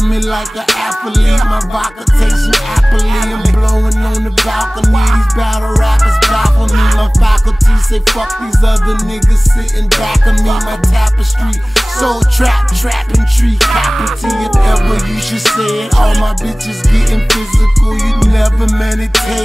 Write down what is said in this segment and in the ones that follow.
love me like an athlete. My vodka tasting apple. I'm blowing on the balcony. These battle rappers baffle me. My faculty say fuck these other niggas sitting back of me. My tapestry, soul trap, trapping tree, capital. If ever you should say it, all my bitches getting physical. You never meditate,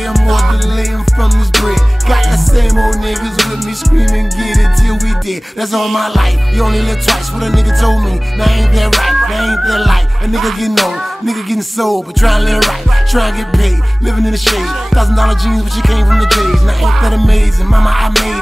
old niggas with me screaming, get it till we dead. That's all my life. You only live twice. What a nigga told me. Now ain't that right? Now ain't that life? A nigga getting old, nigga getting sold, but trying to live right, trying to get paid, living in the shade. Thousand dollar jeans, but you came from the J's. Now ain't that amazing? Mama, I made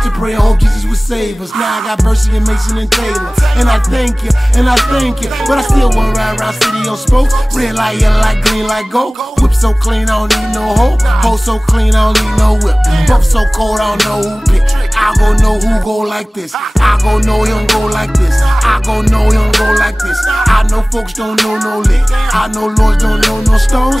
used to pray hope Jesus would save us. Now I got Bercy and Mason and Taylor. And I thank you, and I thank you. But I still wanna ride around city on spokes. Red light, yellow light, green light, go. Whip so clean, I don't need no hoe. Hoe so clean, I don't need no whip. Buff so cold, I don't know who pick. I go know who go like this. I go know him go like this. I go know him go like this. I know folks don't know no lick. I know lords don't know no stones.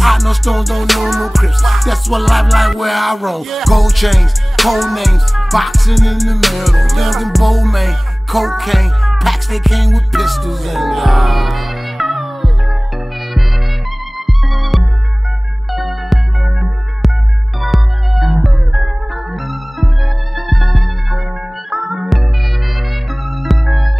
I know stones don't know no crips. That's what life like where I roam. Gold chains, cold names, boxing in the middle. Young and bold man, cocaine. Packs they came with pistols in. Ah.